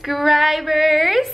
subscribers.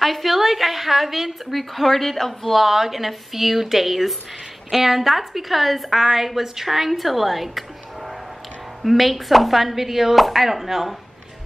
I feel like I haven't recorded a vlog in a few days and that's because I was trying to like make some fun videos. I don't know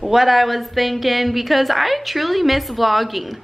what I was thinking because I truly miss vlogging.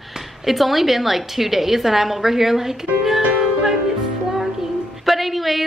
It's only been like two days and I'm over here like,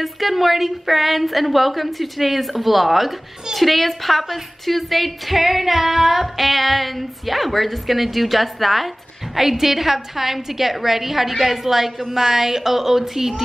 anyways, good morning friends and welcome to today's vlog. Today is Papa's Tuesday turn up and yeah, we're just gonna do just that. I did have time to get ready. How do you guys like my OOTD?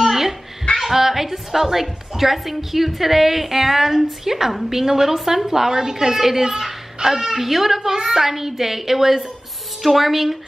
Uh, I just felt like dressing cute today and yeah, being a little sunflower because it is a beautiful sunny day. It was storming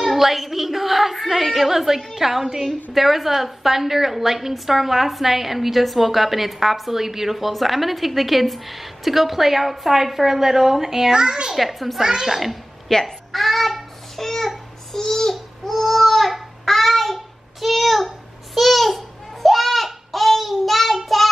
lightning last night. It was like counting. There was a thunder lightning storm last night and we just woke up and it's absolutely beautiful. So I'm gonna take the kids to go play outside for a little and Mommy, get some sunshine. Mommy, yes. I two, three, four, I two, six, seven, eight, nine, ten,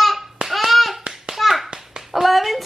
11, 12,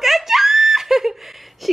good job!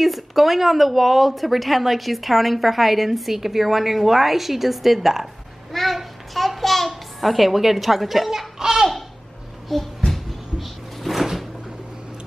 She's going on the wall to pretend like she's counting for hide and seek if you're wondering why she just did that. Mom, chocolates. Okay, we'll get a chocolate chip.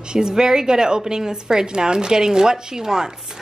She's very good at opening this fridge now and getting what she wants.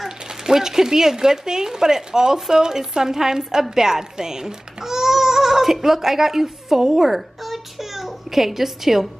Which could be a good thing, but it also is sometimes a bad thing. Oh. look, I got you four. Oh, two. Okay, just two.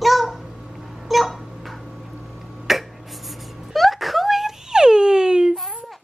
No. No. Look who it is.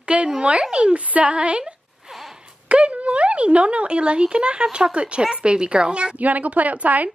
Good morning, son. Good morning. No, no, Ayla, he cannot have chocolate chips, baby girl. You want to go play outside?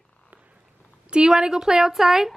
Do you want to go play outside?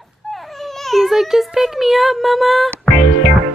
He's like, just pick me up, mama.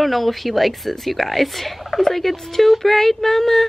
Don't know if he likes this, you guys. He's like, it's too bright, mama.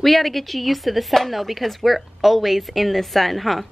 We gotta get you used to the sun though because we're always in the sun, huh?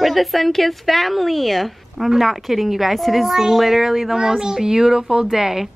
We're the Sunkissed family. I'm not kidding you guys. It is literally the most beautiful day.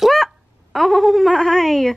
What? Oh my.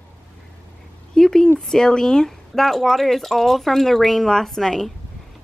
You being silly. That water is all from the rain last night.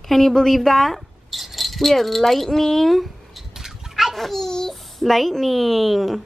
Can you believe that? We had lightning. Lightning.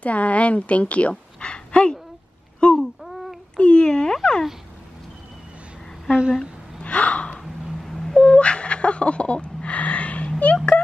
Done. Thank you. Hey. Oh. Yeah. Wow. You got me that.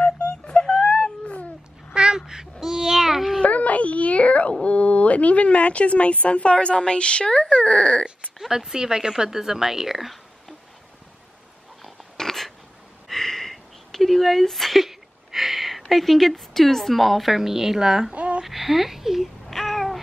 Mom, yeah. For my ear. Oh, it even matches my sunflowers on my shirt. Let's see if I can put this in my ear. Can you guys see? I think it's too small for me, Ayla. Hi. Hi.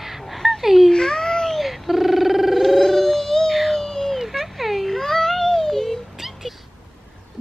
Hi.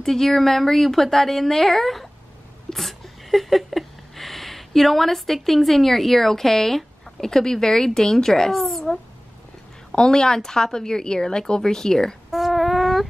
Did you remember you put that in there? you don't want to stick things in your ear, okay? It could be very dangerous. Only on top of your ear, like over here. Hi,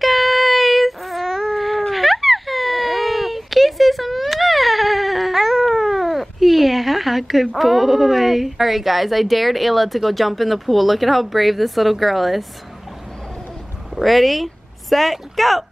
guys. Hi. Kisses. Yeah, good boy. All right, guys, I dared Ayla to go jump in the pool. Look at how brave this little girl is. Ready, set, go.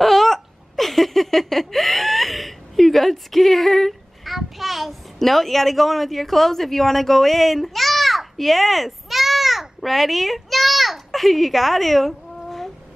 Oh. you got scared. I'll. No, you gotta go in with your clothes if you wanna go in. No. Yes. No. Ready? No. you got to.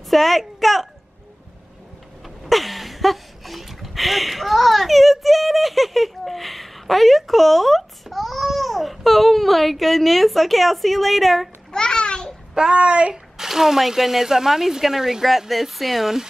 Set, go. You did it. Are you cold? Oh. Oh my goodness. Okay, I'll see you later. Bye. Bye. Oh my goodness, uh, mommy's gonna regret this soon.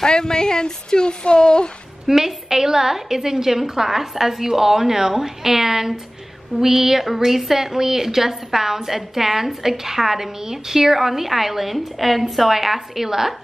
I have my hands too full. Miss Ayla is in gym class, as you all know, and we recently just found a dance academy here on the island. And so I asked Ayla,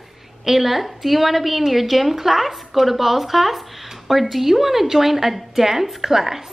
Ayla, do you want to be in your gym class, go to balls class, or do you want to join a dance class?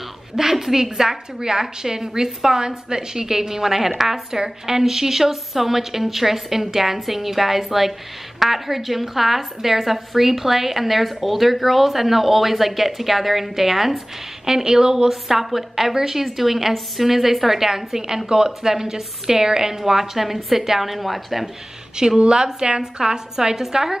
That's the exact reaction, response that she gave me when I had asked her. And she shows so much interest in dancing, you guys. Like, at her gym class, there's a free play and there's older girls and they'll always like get together and dance. And Ayla will stop whatever she's doing as soon as they start dancing and go up to them and just stare and watch them and sit down and watch them. She loves dance class, so I just got her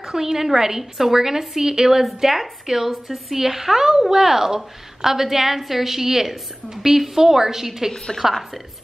clean and ready. So we're gonna see Ayla's dance skills to see how well of a dancer she is before she takes the classes.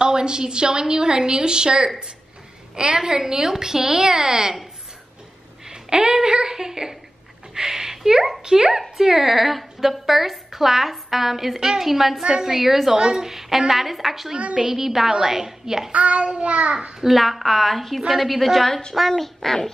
Oh, and she's showing you her new shirt and her new pants and her hair. You're a character. The first class um, is 18 months to 3 years old, and that is actually baby ballet. Yes. La ah. He's gonna be the judge. Mommy, mommy.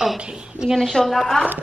Okay. you're gonna show La?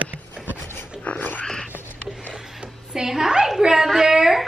Say hi, brother.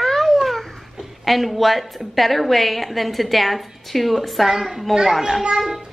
And what better way than to dance to some Moana?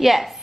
Yes.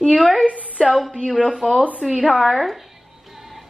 You are so beautiful, sweetheart.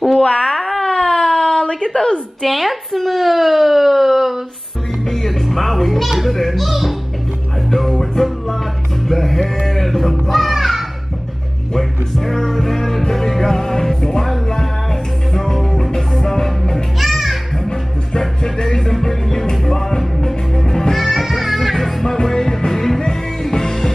Wow, look at those dance moves. It's my way to get it in. I know it's a lot, the head, the. When you're staring at a demigod, so I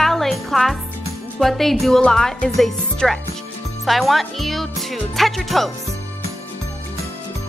ballet class, what they do a lot is they stretch. So I want you to touch your toes.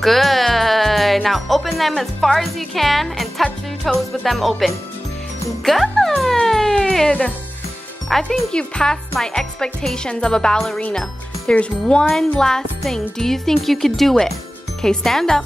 Good. Now open them as far as you can and touch your toes with them open. Good. I think you've passed my expectations of a ballerina. There's one last thing. Do you think you could do it? Okay, stand up.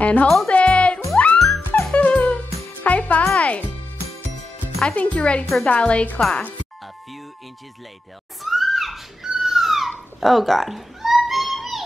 And hold it. High five. I think you're ready for ballet class. A few inches later. Oh God.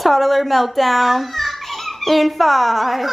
Toddler meltdown. In five,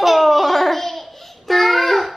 four, three.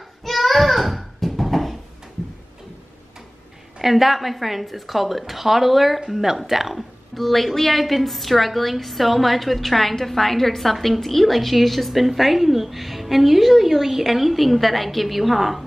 And that, my friends, is called the toddler meltdown. Lately, I've been struggling so much with trying to find her something to eat. Like, she's just been fighting me. And usually you'll eat anything that I give you, huh?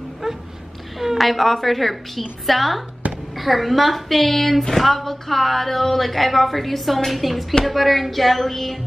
I've offered her pizza, her muffins, avocado. Like, I've offered you so many things. Peanut butter and jelly.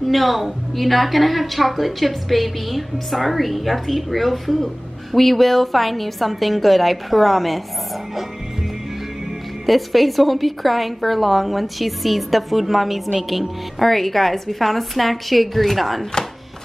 No, you're not gonna have chocolate chips, baby. I'm sorry. You have to eat real food. We will find you something good, I promise. This face won't be crying for long when she sees the food mommy's making. All right, you guys, we found a snack she agreed on.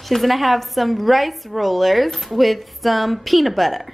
She's gonna have some rice rollers with some peanut butter.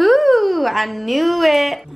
Woohoo! I knew it.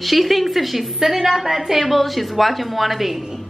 She thinks if she's sitting at that table, she's watching Moana Baby.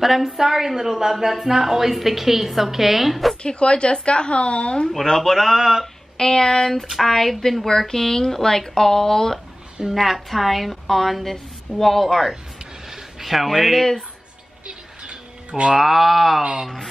But I'm sorry, little love, that's not always the case, okay? Kikoa just got home. What up, what up? And I've been working like all nap time on this wall art. Can't Here wait. it is. Wow.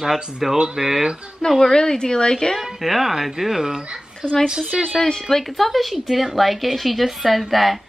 That's dope, babe. No, but really, do you like it? Yeah, I do. Because my sister says, she, like, it's not that she didn't like it. She just said that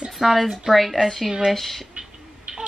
it's not as bright as she wish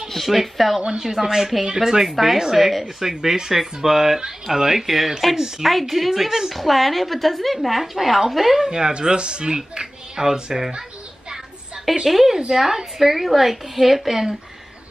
It's she, like- it felt when she was on my page. But it's, like stylish. basic. It's like basic, but I like it. It's and like sleek. I didn't It's even s- plan it, but doesn't it match my outfit? Yeah, it's real sleek. I would say It is, yeah. It's very like hip and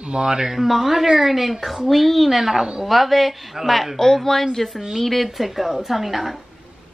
modern. modern and clean, and I love it. I love my it, old one just needed to go. Tell me not.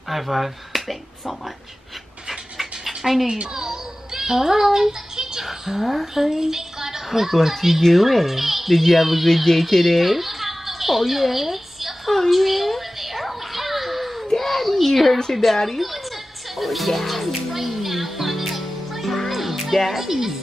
High five. Thanks so much. I knew you. Hi. Hi. What you doing? Did you have a good day today? Oh yeah. Oh yeah. Daddy, you heard her say daddy. Oh daddy. Daddy.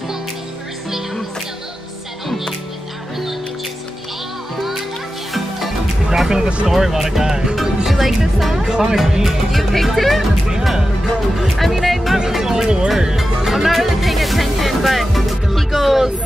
Dropping like a story about a guy. Did you like this song? Song is me. You picked it? Yeah. I mean, I'm not really, All the words. I'm not really paying attention, but he goes.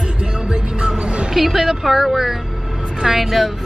Can you play the part where it's kind of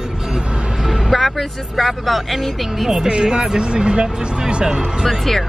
rappers just rap about anything these No, this is not. This is he's got this three seven. Let's hear.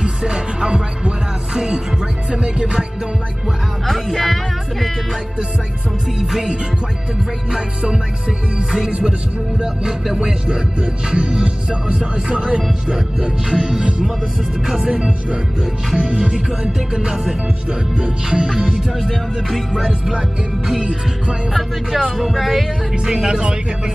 He said, I write what I see. Right to make it right, don't like what I be. Okay, I like to make it like the sights on TV. Quite the great life, so nice and easy. It's with a screwed up look that went. Stack that cheese, Something, something, something. stack that cheese, Mother, sister, cousin. stack that cheese, He couldn't think of nothing. stack that cheese. He turns down the beat, right as black impedes. Crying That's from the a next joke, room. right? He's saying that's all he can think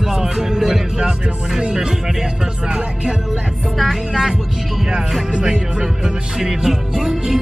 about when- when he's dropping- when he's first writing his first round. Black Cadillac Stack that what keep him on Yeah, it was to like be it was a, it was a shitty hook.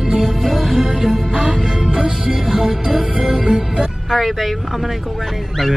All right, babe. I'm gonna go run in. Okay.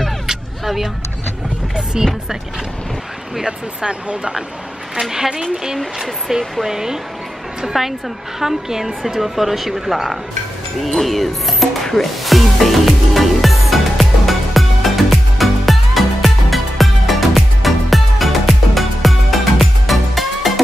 Love you. See you in a second. We got some sun. Hold on. I'm heading into Safeway to find some pumpkins to do a photo shoot with La. These pretty babies.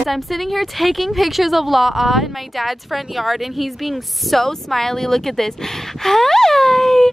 I'm sitting here taking pictures of La'a in my dad's front yard and he's being so smiley. Look at this. Hi.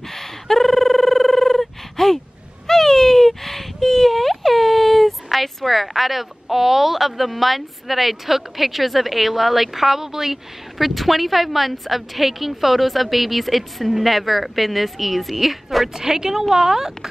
Hey. Hey. Yes. I swear, out of all of the months that I took pictures of Ayla, like probably for 25 months of taking photos of babies, it's never been this easy. So we're taking a walk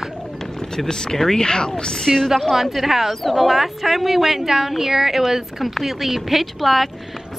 To the scary house. to the haunted house. So the last time we went down here, it was completely pitch black,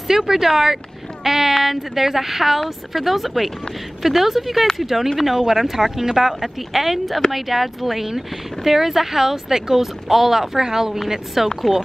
super dark, and there's a house, for those, wait, for those of you guys who don't even know what I'm talking about, at the end of my dad's lane, there is a house that goes all out for Halloween. It's so cool.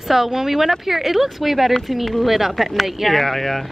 So when we went up here, it looks way better to me lit up at night, yeah? Yeah,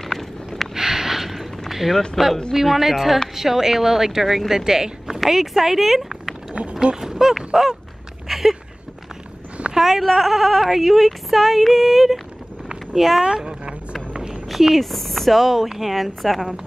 yeah. But we wanted out. to show Ayla like during the day. Are you excited? Oh, oh. Hi, La. Are you excited? Yeah? So handsome. He is so handsome.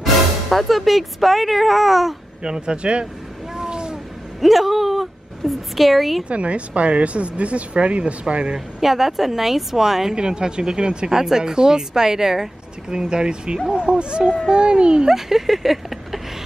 That's a big spider, huh? You wanna touch it? No. No. Is it scary? It's a nice spider. This is this is Freddy the spider. Yeah, that's a nice one. Look at him touching. Look at him tickling That's a Daddy's cool feet. spider. Tickling Daddy's feet. Oh, so funny.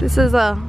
This is a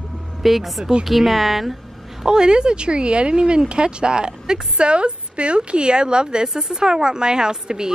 big That's spooky tree. man. Oh, it is a tree. I didn't even catch that. Looks so spooky. I love this. This is how I want my house to be.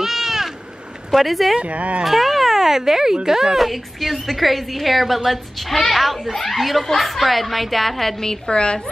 What is it? Yeah. Cat. Very What good. cat? Excuse the crazy hair, but let's check out this beautiful spread my dad had made for us.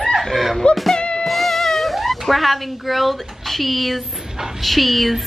We're having grilled cheese, cheese,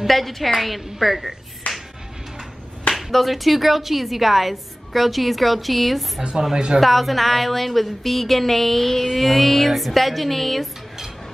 vegetarian burgers. Those are two grilled cheese, you guys. Grilled cheese, grilled cheese. I just want to make sure. Thousand Island with veganese, veganese,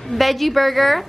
veggie burger,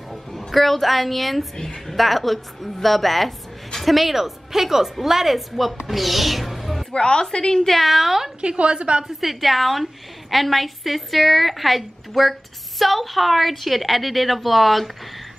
grilled onions. That looks the best. Tomatoes, pickles, lettuce. Whoop me. We're all sitting down. Kikoa is about to sit down, and my sister had worked so hard. She had edited a vlog.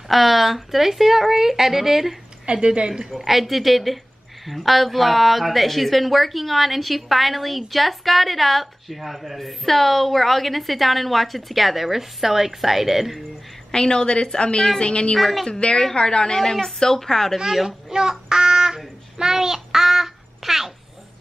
Uh, did I say that right? Edited. Edited. Edited a vlog Half that she's been working on, and she finally just got it up. She has edit. So we're all gonna sit down and watch it together. We're so excited. I know that it's amazing and you worked very hard on it and I'm so proud of you. No, uh, mommy, uh, pie.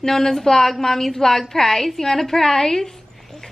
Nona's vlog, mommy's vlog prize. You want a prize?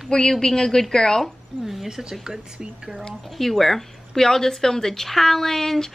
Were you being a good girl? You're such a good, sweet girl. You were. We all just filmed a challenge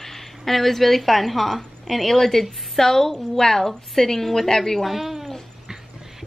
and it was really fun, huh? And Ayla did so well sitting with everyone.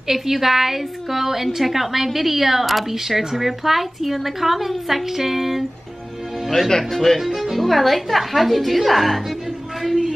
If you guys go and check out my video, I'll be sure to reply to you in the comment section. I like that clip. Ooh, I like that. How'd you do that?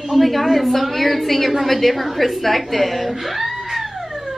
Oh my god, it's so weird seeing it from a different perspective.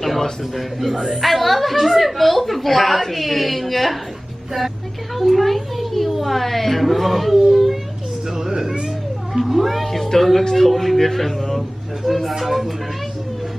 I must have been. I love how we're both I had to vlogging. be. Look at how tiny he was. Know. Still is. He still looks totally different though.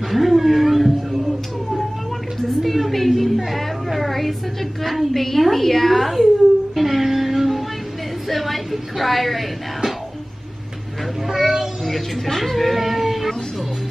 I want him to stay a baby forever. He's such a good baby, yeah? Oh, I miss him. I could cry right now. Let me get you tissues, babe.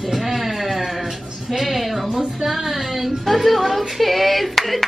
There. Okay, we're almost done. That's a little kids. Good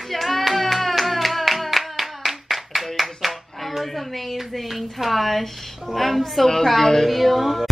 amazing, Tosh. I'm so proud of you.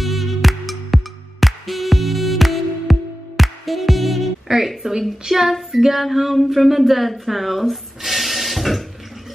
Alright, so we just got home from a dad's house.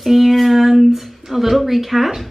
And a little recap.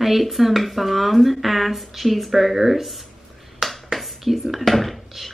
I ate some bomb ass cheeseburgers. Excuse my French.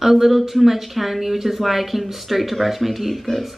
A little too much candy, which is why I came straight to brush my teeth because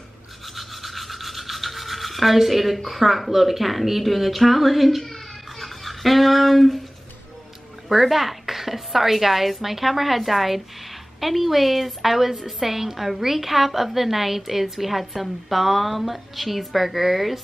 I just ate a crap load of candy doing a challenge. And we're back. Sorry guys, my camera had died. Anyways, I was saying a recap of the night is we had some bomb cheeseburgers,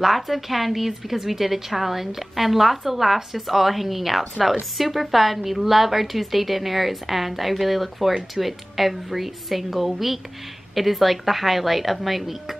lots of candies because we did a challenge, and lots of laughs just all hanging out. So that was super fun. We love our Tuesday dinners and I really look forward to it every single week. It is like the highlight of my week.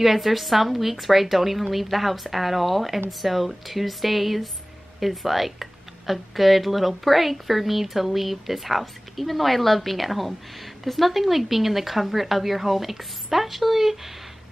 You guys, there's some weeks where I don't even leave the house at all, and so Tuesdays is like a good little break for me to leave this house. Even though I love being at home, there's nothing like being in the comfort of your home, especially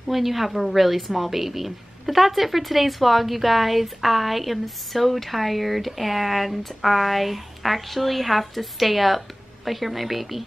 when you have a really small baby. But that's it for today's vlog, you guys. I am so tired and I actually have to stay up. I hear my baby.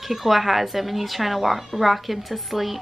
Kikoa has him and he's trying to walk, rock him to sleep.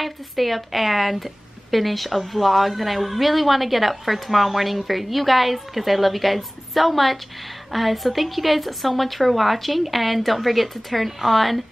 I have to stay up and finish a vlog that I really want to get up for tomorrow morning for you guys because I love you guys so much. Uh, so thank you guys so much for watching and don't forget to turn on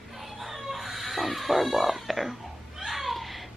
sounds horrible out there.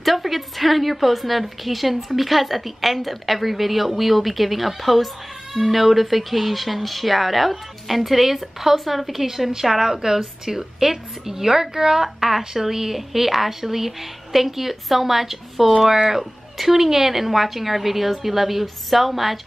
Don't forget to turn on your post notifications because at the end of every video we will be giving a post notification shout out. And today's post notification shout out goes to it's your girl Ashley. Hey Ashley. Thank you so much for tuning in and watching our videos. We love you so much.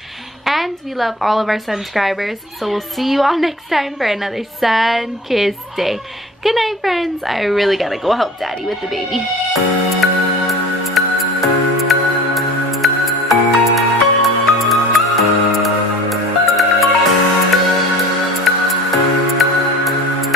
And we love all of our subscribers. So we'll see you all next time for another sun kiss day. Good night friends. I really gotta go help daddy with the baby